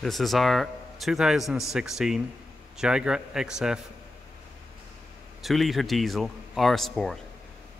This is our 2016 Jaguar XF 2 litre diesel R Sport.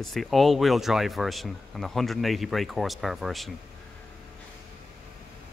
It's the all-wheel drive version and the 180 brake horsepower version.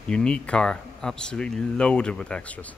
Unique car, absolutely loaded with extras.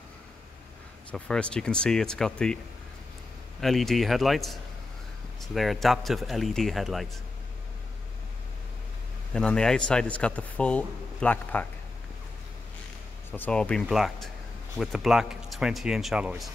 So first you can see it's got the LED headlights. So they're adaptive LED headlights. Then on the outside it's got the full black pack. So it's all been blacked with the black 20 inch alloys.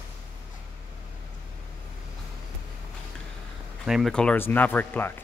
Name the colour is Maverick Black.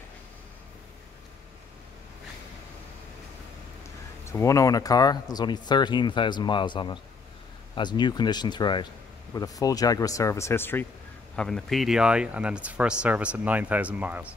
It's a one owner car, there's only 13,000 miles on it. Has new condition throughout, with a full Jaguar service history, having the PDI and then its first service at 9,000 miles.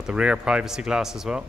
Got the rear privacy glass as well.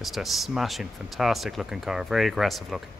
Just a smashing, fantastic looking car, very aggressive looking.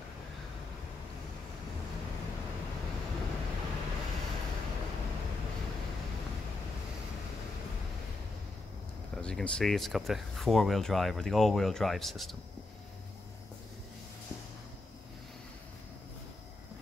As you can see, it's got the four-wheel drive or the all-wheel drive system.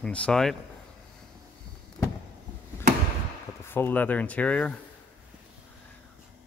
Inside, got the full leather interior,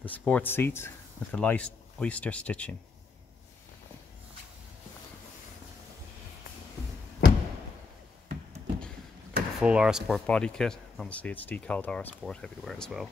the sport seats with the light oyster stitching. Got the full R Sport body kit. Obviously, it's decaled R Sport everywhere as well.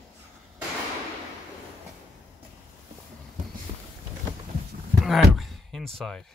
Now, inside.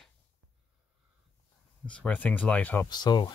This is where things light up. So,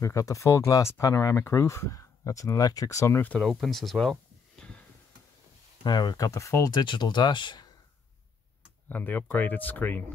we've got the full glass panoramic roof. That's an electric sunroof that opens as well. Now we've got the full digital dash and the upgraded screen.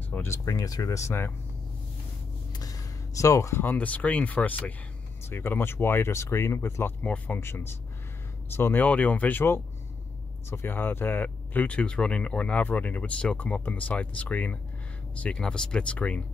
So I'll just bring you through this now. So on the screen firstly, so you've got a much wider screen with a lot more functions. So on the audio and visual, so if you had uh, Bluetooth running or nav running, it would still come up on the side of the screen, so you can have a split screen.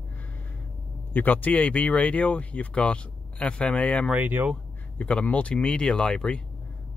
You've got DAB radio, you've got FM AM radio, you've got a multimedia library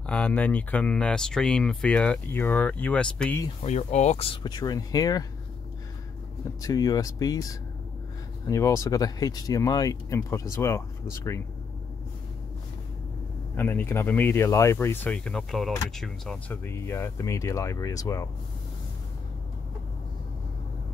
and then you can uh, stream via your USB or your aux which are in here two USBs and you've also got a HDMI input as well for the screen. And then you can have a media library so you can upload all your tunes onto the uh, the media library as well.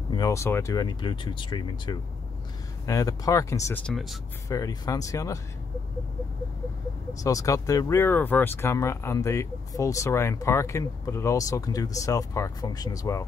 You can also do any Bluetooth streaming too. Uh, the parking system is fairly fancy on it so it's got the rear reverse camera and the full surround parking, but it also can do the self park function as well.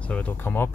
So it'll come up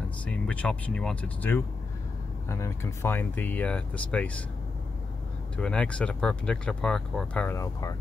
and see which option you want it to do, and then it can find the, uh, the space to an exit, a perpendicular park or a parallel park.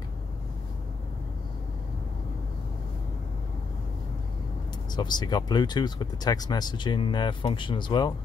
It's obviously got Bluetooth with the text messaging uh, function as well.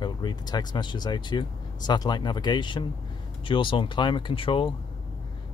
I'll read the text messages out to you. Satellite navigation, dual zone climate control,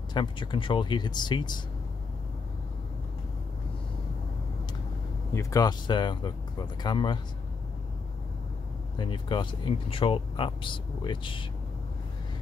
temperature control heated seats. You've got uh, the, well, the camera. Then you've got in control apps, which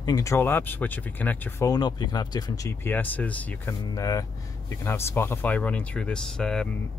in control apps, which if you connect your phone up, you can have different GPSs. You can uh, you can have Spotify running through this um,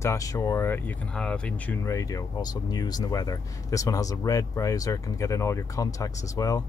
dash or you can have in-tune radio also news and the weather. This one has a red browser can get in all your contacts as well.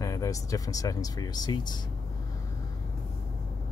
Uh, there's the different settings for your seats.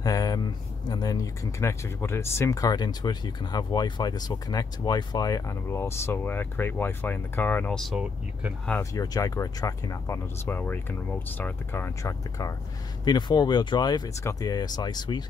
Um, and then you can connect if you put a SIM card into it you can have Wi-Fi. This will connect to Wi-Fi and it will also uh, create Wi-Fi in the car. And also you can have your Jaguar tracking app on it as well where you can remote start the car and track the car. Being a four-wheel drive it's got the ASI suite.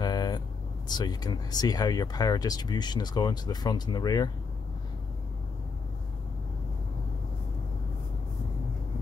Uh, so you can see how your power distribution is going to the front and the rear.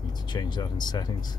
Need to change that in settings.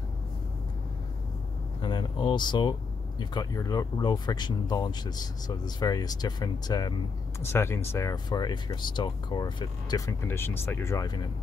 And then also you've got your low, friction launches so there's various different um, settings there for if you're stuck or if it different conditions that you're driving in.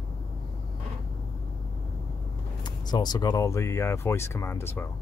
It's also got all the uh, voice command as well.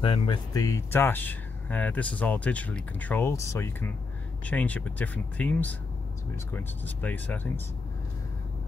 Then with the dash, uh, this is all digitally controlled, so you can change it with different themes. So we just go into display settings.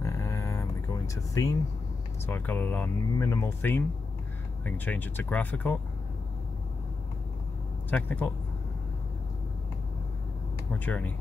Uh, to theme. So I've got it on minimal theme. I can change it to graphical, technical, or journey.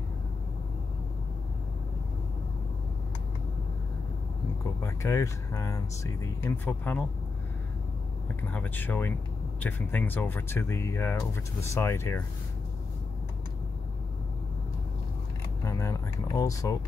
And go back out and see the info panel. I can have it showing different things over to the uh, over to the side here. And then I can also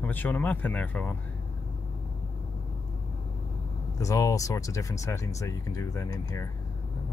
have it showing a map in there if I want. There's all sorts of different settings that you can do then in here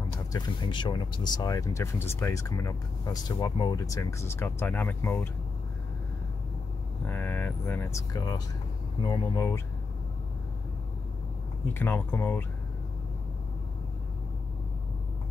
and have different things showing up to the side and different displays coming up as to what mode it's in because it's got dynamic mode uh, then it's got normal mode economical mode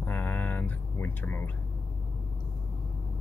and winter mode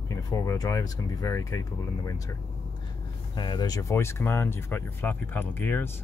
being a four-wheel drive it's going to be very capable in the winter uh, there's your voice command you've got your flappy paddle gears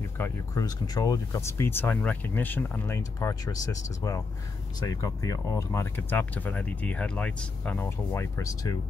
you've got your cruise control, you've got speed sign recognition and lane departure assist as well. So you've got the automatic adaptive and LED headlights and auto wipers too.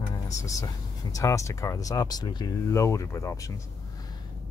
Uh, so it's a fantastic car, it's absolutely loaded with options.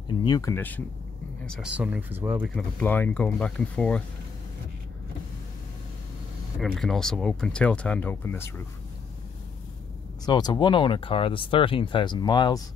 In new condition, there's our sunroof as well, we can have a blind going back and forth. And can also open tilt and open this roof. So it's a one owner car, there's 13,000 miles.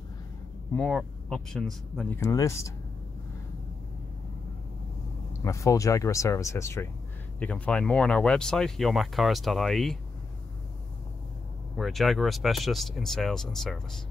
More options than you can list and a full Jaguar service history. You can find more on our website, yomaccars.ie. We're a Jaguar specialist in sales and service.